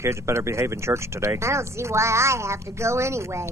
kids better behave in church today. I don't see why I have to go anyway.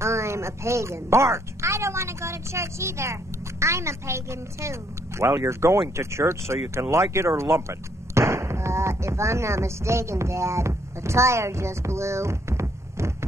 I'm a pagan. Bart! I don't want to go to church either. I'm a pagan too. Well, you're going to church so you can like it or lump it. Uh, if I'm not mistaken, Dad, the tire just blew.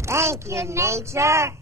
Thank you, nature.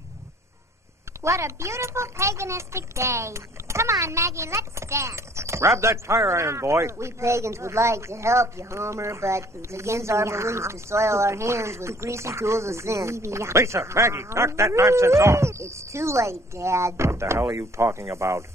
What a beautiful paganistic day. Come on, Maggie, let's dance. Grab that tire iron, boy. We pagans would like to help you, Homer, but it's against our beliefs to soil our hands with greasy tools of sin. Lisa, Maggie, knock that nonsense off. It's too late, Dad. What the hell are you talking about?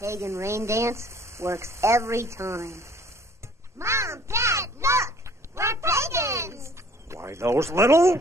Pagan rain dance works every time. Mom, Dad, look! We're pagans! Why, those little.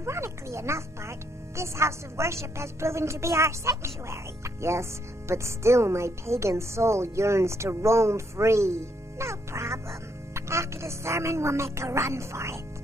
Ironically enough, Bart, this house of worship has proven to be our sanctuary. Yes, but still my pagan soul yearns to roam free. No problem. After the sermon, we'll make a run for it.